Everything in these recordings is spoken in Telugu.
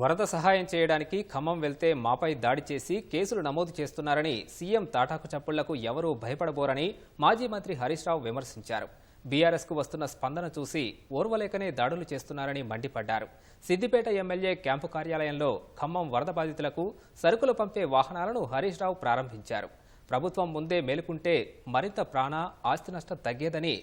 వరద సహాయం చేయడానికి ఖమ్మం వెళ్తే మాపై దాడి చేసి కేసులు నమోదు చేస్తున్నారని సీఎం తాటాకు చప్పుళ్ళకు ఎవరూ భయపడబోరని మాజీ మంత్రి హరీష్ రావు విమర్శించారు. బీఆర్ఎస్కు వస్తున్న స్పందన చూసి ఓర్వలేకనే దాడులు చేస్తున్నారని మండిపడ్డారు. సిద్దిపేట ఎమ్మెల్యే క్యాంపు కార్యాలయంలో ఖమ్మం వరద బాధితులకు సరుకులు పంపే వాహనాలను హరీష్ రావు ప్రారంభించారు. ప్రభుత్వం ముందే మేలుకుంటే మరింత ప్రాణ ఆస్తి నష్టం తగ్గేదని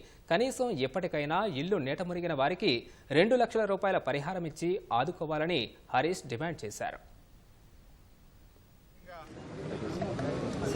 కనీసం ఎప్పటికైనా ఇల్లు నీటమురిగిన వారికి రెండు లక్షల రూపాయల పరిహారం ఇచ్చి ఆదుకోవాలని హరీష్ డిమాండ్ చేశారు.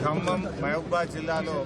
ఖమ్మం మహబూబా జిల్లాలో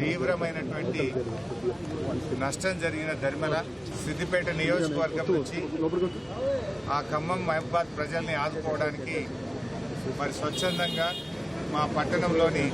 తీవ్రమైనటువంటి నష్టం జరిగిన ధర్మల సిద్దిపేట నియోజకవర్గం నుంచి ఆ ఖమ్మం మహబూబాద్ ప్రజల్ని ఆదుకోవడానికి మరి స్వచ్ఛందంగా మా పట్టణంలోని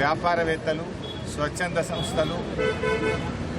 వ్యాపారవేత్తలు స్వచ్ఛంద సంస్థలు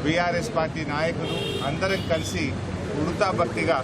బీఆర్ఎస్ పార్టీ నాయకులు అందరం కలిసి ఉడతా భక్తిగా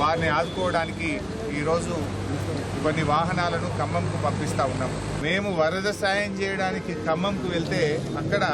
వారిని ఆదుకోవడానికి ఈరోజు కొన్ని వాహనాలను ఖమ్మంకు పంపిస్తా ఉన్నాము మేము వరద సాయం చేయడానికి ఖమ్మంకు వెళ్తే అక్కడ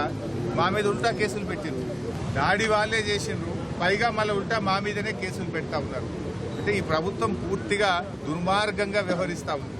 మా మీద ఉల్టా కేసులు పెట్టిండ్రు దాడి వాళ్ళే చేసిండ్రు. పైగా మళ్ళీ ఉల్టా మా మీదనే కేసులు పెడతా ఉన్నారు. అంటే ఈ ప్రభుత్వం పూర్తిగా దుర్మార్గంగా వ్యవహరిస్తూ ఉంది.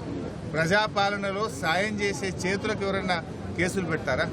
ప్రజాపాలనలో సాయం చేసే చేతులకు ఎవరన్నా కేసులు పెడతారా?